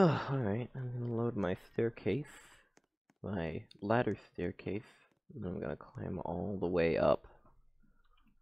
Oh, alright, I'm gonna load my staircase, my ladder staircase, and I'm gonna climb all the way up.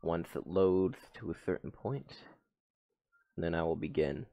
Once it loads to a certain point, then I will begin.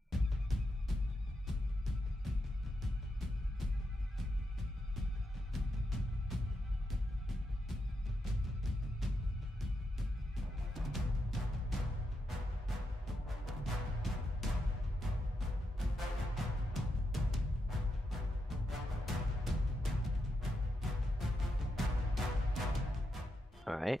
Alright,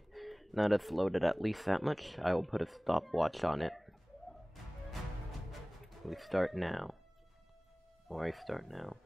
now that's loaded at least that much, I will put a stopwatch on it. We start now. Or I start now.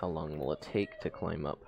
How long will it take to climb up?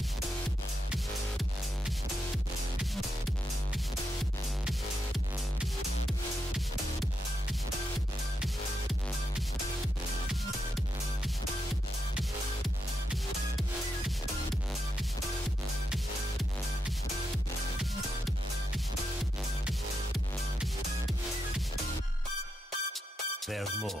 There's more.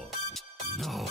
No.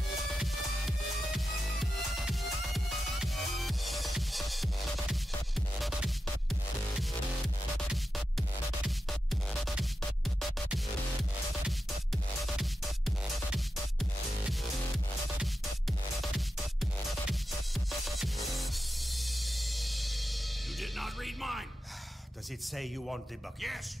Read mine. Does it say you want the bucket? Yes.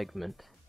Segment.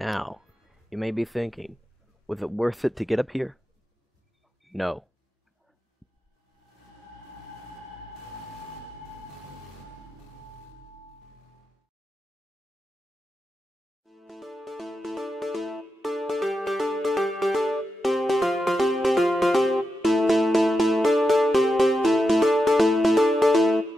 Now, you may be thinking, was it worth it to get up here? No.